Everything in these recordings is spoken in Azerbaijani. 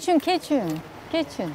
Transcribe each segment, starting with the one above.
Geçin, geçin, geçin.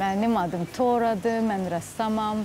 Benim adım Toradı, ben ressamam.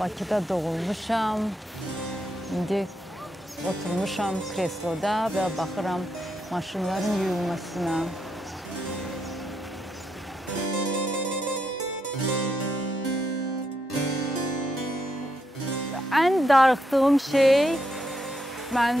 Bakı'da doğulmuşam. İndi oturmuşam kresloda ve bakıram maşınların yığılmasına. Ən darıxdığım şey mən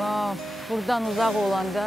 a, buradan uzaq olanda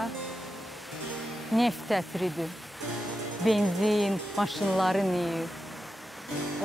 neft tətiridir. Benzin, maşınların iyi.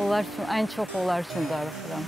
Onlar üçün, ən çox onlar üçün darıxıram.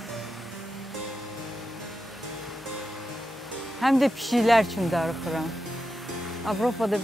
Həm də pişiklər üçün darıxıram. Avropada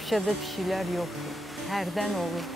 küçədə pişiklər yoxdur. Hərdən olur.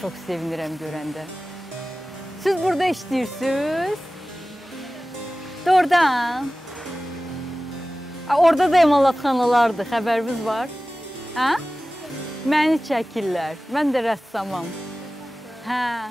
Çox sevinirəm görəndə. Siz burada işləyirsiniz? Doğrudan. Orada da emalatxanalardır, xəbəriniz var? Hə? Məni çəkirlər. Mən də rəssamam. Hə.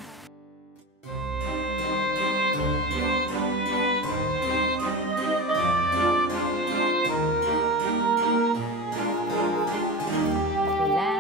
Belə.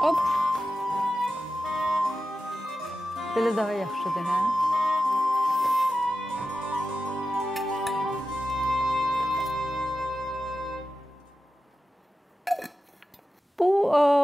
Hop. Belə daha yaxşıdır, hə?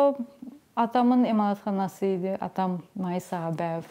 Ə, atamın emalatxanası idi. Atam Mayıs Ağabəyev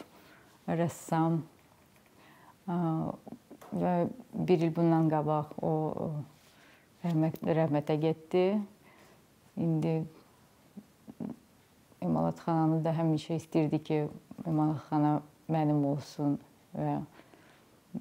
rəssam. Və bir il bundan qabaq o rəhmət, rəhmətə getdi. İndi emalatxananı da həmişə istirdi ki, emalatxana mənim olsun və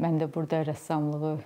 mən də burada rəssamlığı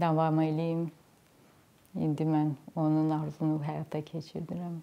davam eləyim. İndi mən onun arzunu həyata keçirdirəm.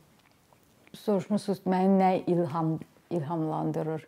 Soruşmusunuz, məni nə ilham ilhamlandırır?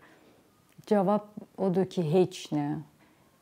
Cavab odur ki, heç nə.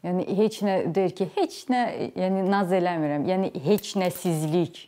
Yəni heç nə deyir ki, heç nə, yəni naz eləmirəm. Yəni heç nəsizlik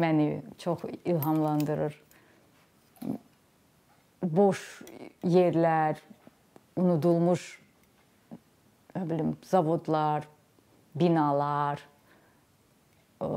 məni çox ilhamlandırır. Boş yerlər, unudulmuş nə bilim, zavodlar, binalar, ə,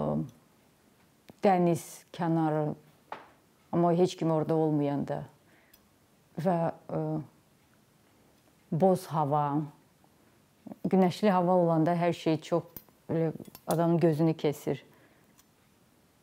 dəniz kənarı amma heç kim orada olmayanda və ə, boz hava, günəşli hava olanda hər şey çox belə adamın gözünü kesir.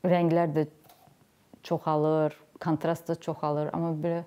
Rənglər də çoxalır, kontrast da çoxalır, amma belə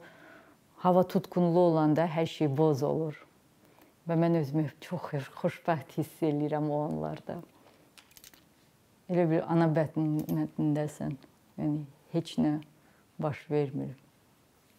hava tutqunlu olanda hər şey boz olur. Və mən özümü çox xoşbəxt hiss eləyirəm o anlarda. Elə bir ana bətnindəsən. Yəni heç nə baş vermir.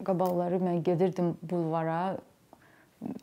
Qabaqları mən gedirdim bulvara.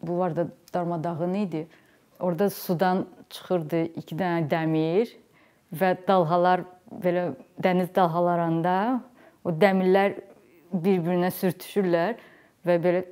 Bulvar da darmadağın idi. Orada sudan çıxırdı iki dənə dəmir və dalğalar belə dəniz dalğalarında o dəmirlər bir-birinə sürtüşürlər və belə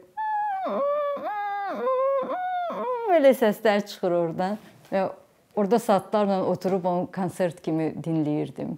belə səslər çıxır oradan və orada saatlarla oturub onu konsert kimi dinləyirdim.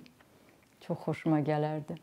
Çox xoşuma gələrdi.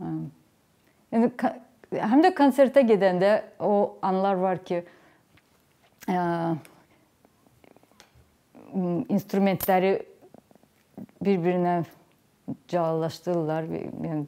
Yəni həm də konsertə gedəndə o anlar var ki, ə, instrumentləri bir-birinə cəlallaşdırırlar, yəni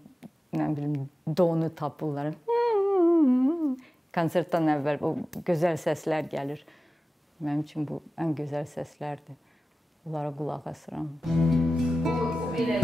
nə bilim donu tapırlar. Konsertdən əvvəl o gözəl səslər gəlir. Mənim üçün bu ən gözəl səslərdir. Onlara qulaq asıram. O belə,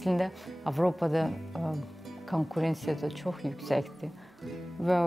Əslində Avropada konkurensiya da çox yüksəkdir və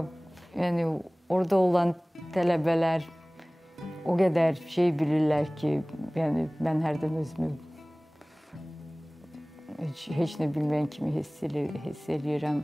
yəni orada olan tələbələr o qədər şey bilirlər ki, yəni mən hərdən özümü heç, heç nə bilməyən kimi hiss, eləyir, hiss eləyirəm.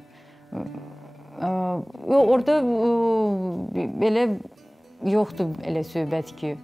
Orada belə yoxdur elə söhbət ki,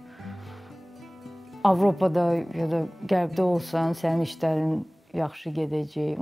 Avropada ya da Qərbdə olsan, sənin işlərin yaxşı gedəcək.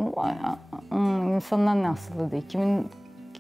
İnsandan asılıdır. Kimin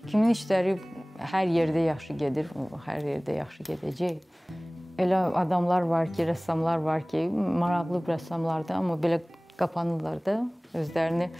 kimin işləri hər yerdə yaxşı gedir, hər yerdə yaxşı gedəcək. Elə adamlar var ki, rəssamlar var ki, maraqlı rəssamlardır, amma belə qapanırlar da özlərini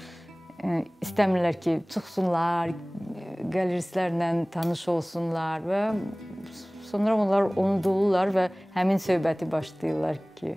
istəmirlər ki, çıxsınlar, qaleristlərlə tanış olsunlar və sonra onlar unudurlar və həmin söhbəti başlayırlar ki,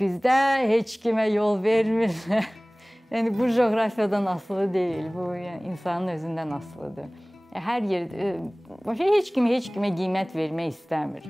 bizdə heç kimə yol vermirlər. yəni bu coğrafiyadan asılı deyil, bu yəni insanın özündən asılıdır. Hər yerdə başa heç kim heç kimə qiymət vermək istəmir.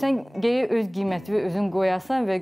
Sən gərək öz qiymətini özün qoyasan və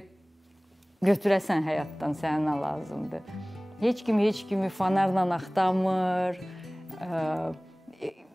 götürəsən həyatdan sənə nə lazımdır. Heç kim heç kimi fanarla axtarmır.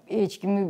Heç kimi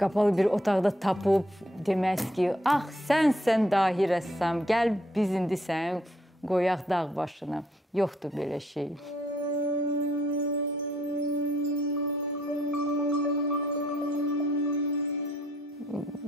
qapalı bir otaqda tapıb deməz ki, "Ax, sənsən dahi rəssam, gəl biz indi səni qoyaq dağ başına." Yoxdur belə şey.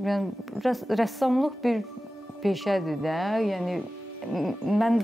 Yəni rəssamlıq bir peşədir də. Yəni mən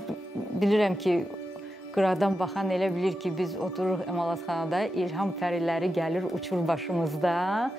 bilirəm ki, qıradan baxan elə bilir ki, biz otururuq emalatxanada, ilham fəriləri gəlir uçur başımızda.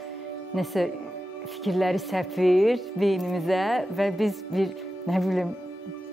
Nəsə fikirləri səpir beynimizə və biz bir nə bilim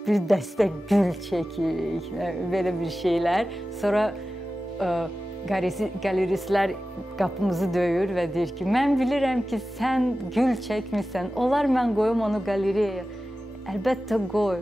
bir dəstə gül çəkirik, belə bir şeylər. Sonra qaleristlər qapımızı döyür və deyir ki, mən bilirəm ki, sən gül çəkmisən. Olar mən qoyum onu qalereyaya. Əlbəttə qoy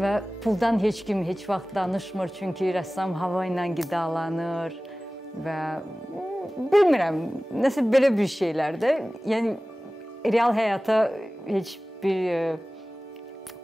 və puldan heç kim heç vaxt danışmır, çünki rəssam hava ilə qidalanır və bilmirəm, nəsə belə bir şeylərdə. Yəni real həyata heç bir e,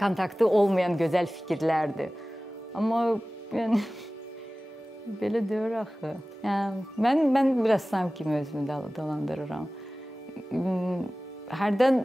kontaktı olmayan gözəl fikirlərdir. Amma yəni belə deyir axı. Yəni mən mən rəssam kimi özümü dolandırıram. Hərdən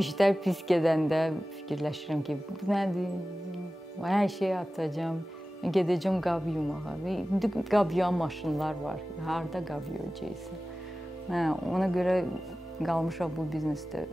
işlər pis gedəndə fikirləşirəm ki, bu nədir? Hər şeyi atacağam. Gedəcəm qab yumağa. İndi qab yuyan maşınlar var. Harda qab yuyacaqsan? Hə, ona görə qalmışam bu biznesdə.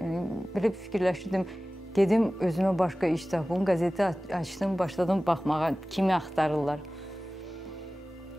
Yəni belə fikirləşirdim. Gedim özümə başqa iş tapım, qəzeti açdım, başladım baxmağa, kimi axtarırlar.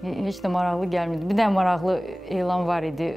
Heç də maraqlı gəlmirdi. Bir dənə maraqlı elan var idi.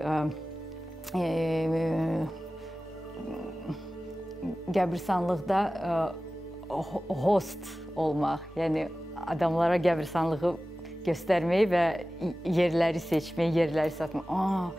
E, e, qəbirstanlıqda e, host olmaq, yəni adamlara qəbirstanlığı göstərmək və yerləri seçmək, yerləri satmaq. Aa,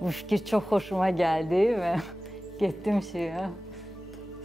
bu fikir çox xoşuma gəldi və getdim şeyə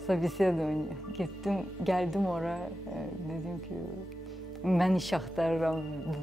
собеседование. Getdim, gəldim ora, e, dedim ki, mən iş axtarıram.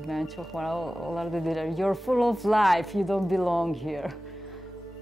Mən çox maraqlı. Onlar da deyirlər, "You're full of life, you don't belong here."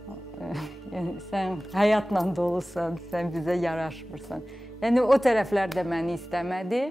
yəni sən həyatla dolusan, sən bizə yaraşmırsan. Yəni o tərəflər də məni istəmədi.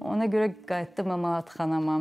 Ona görə qayıtdım əməlatxanama.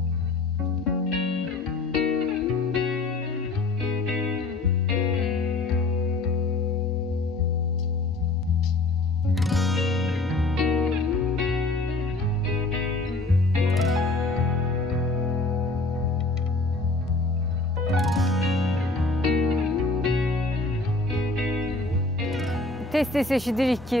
Tez-tez eşidirik ki,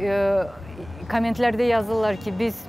e, kommentlərdə yazırlar ki, biz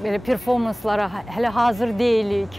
belə performanslara hələ hazır deyilik.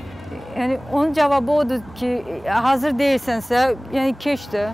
Yəni onun cavabı odur ki, hazır deyilsənsə, yəni keç də.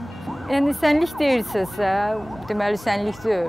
Yəni sənlik deyilsənsə, deməli sənlikdir.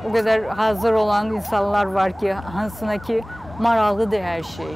O qədər hazır olan insanlar var ki, hansına ki maraqlıdır hər şey.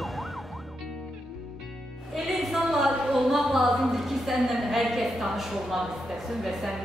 Elə insanlar olmaq lazımdır ki, səninlə hər kəs tanış olmaq istəsin və səni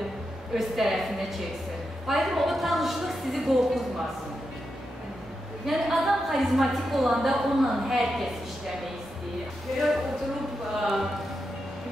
öz tərəfinə çəksin. Ayrıca o tanışlıq sizi qorxutmasın. Yəni adam xarizmatik olanda onunla hər kəs işləmək istəyir. Belə oturub ə,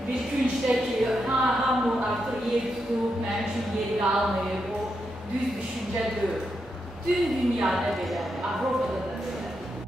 bir küncdə ki, ha, hamı artıq yer tutub, mənim üçün yer qalmayıb, o düz düşüncə deyil. Tüm dünyada belədir, Avropada da belədir.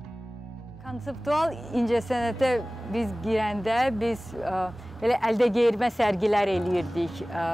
Konseptual incəsənətə biz girəndə biz ə, belə əldə geyirmə sərgilər eləyirdik. Ə,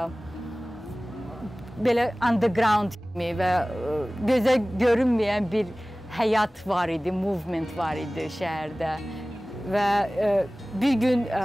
belə underground kimi və e, gözə görünməyən bir həyat var idi, movement var idi şəhərdə. Və e, bir gün e,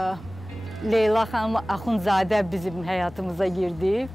Leyla xanım Axundzadə bizim həyatımıza girdi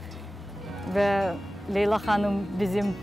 və Leyla xanım bizim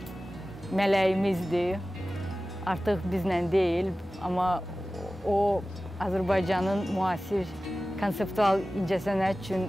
mələyimizdir. Artıq bizlə deyil, amma o Azərbaycanın müasir konseptual incəsənət üçün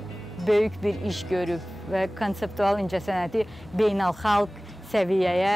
böyük bir iş görüb və konseptual incəsənəti beynəlxalq səviyyəyə,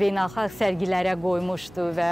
beynəlxalq sərgilərə qoymuşdu və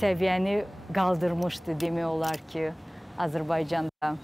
səviyyəni qaldırmışdı demək olar ki, Azərbaycanda.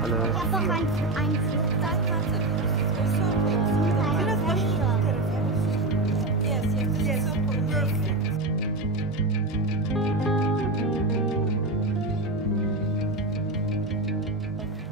Ich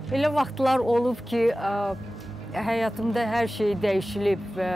Elə vaxtlar olub ki, ə, həyatımda hər şey dəyişilib və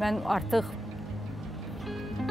mən artıq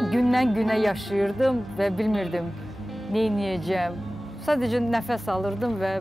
gündən günə yaşayırdım və bilmirdim nə edəcəm. Sadəcə nəfəs alırdım və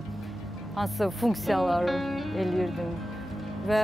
hansısa funksiyaları eləyirdim və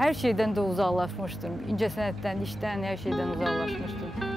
hər şeydən də uzaqlaşmışdım. İncəsənətdən, işdən, hər şeydən uzaqlaşmışdım.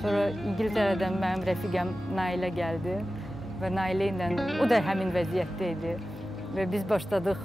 Sonra İngiltərədən mənim rəfiqəm Nailə gəldi və Nailə ilə o da həmin vəziyyətdə idi və biz başladıq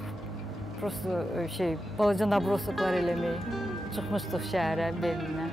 prosto e, şey balaca nabrosklar eləməyə. Çıxmışdıq şəhərə, Berlinə.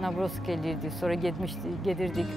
Nabrosk eləyirdik. Sonra getmişdik, gedirdik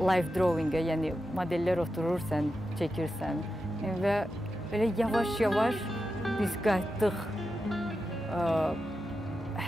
live drawing-ə, yəni modellər oturur, sən çəkirsən E, və belə yavaş-yavaş biz qayıtdıq ə,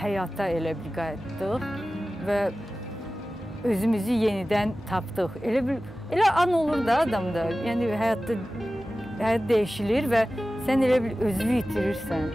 həyata elə bir qayıtdıq və özümüzü yenidən tapdıq. Elə bir elə an olur da adamda. Yəni həyatda həyat dəyişilir və sən elə bil özünü itirirsən.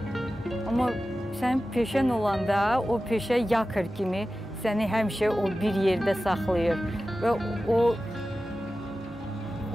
Amma sən peşən olanda o peşə yakır kimi səni həmişə o bir yerdə saxlayır və o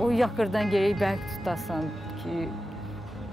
o yakırdan gərək bərk tutasan ki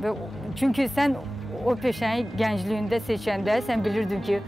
və çünki sən o peşəni gəncliyində seçəndə sən bilirdin ki,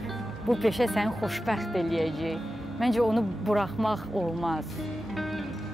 bu peşə səni xoşbəxt eləyəcək. Məncə onu buraxmaq olmaz.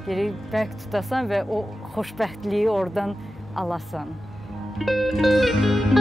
Gərək bərk tutasan və o xoşbəxtliyi oradan alasan. Müzik